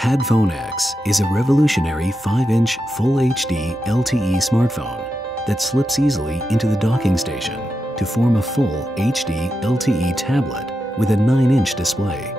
PadFone X is a revolutionary 5-inch Full HD LTE smartphone that slips easily into the docking station to form a full HD LTE tablet with a 9-inch display.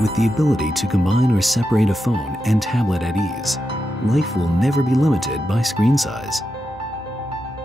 With the ability to combine or separate a phone and tablet at ease, life will never be limited by screen size.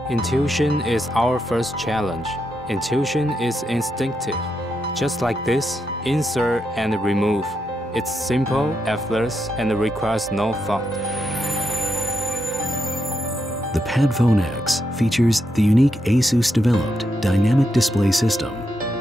Intuition is our first challenge. Intuition is instinctive. Just like this, insert and remove. It's simple, effortless, and requires no thought. The PadFone X features the unique ASUS-developed dynamic display system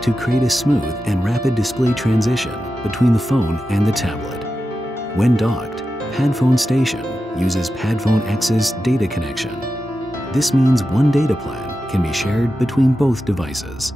to create a smooth and rapid display transition between the phone and the tablet. When docked, PadFone Station uses PadFone X's data connection. This means one data plan can be shared between both devices.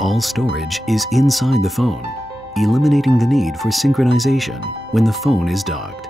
All storage is inside the phone, eliminating the need for synchronization when the phone is docked.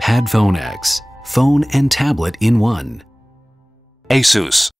PadFone X, phone and tablet in one. ASUS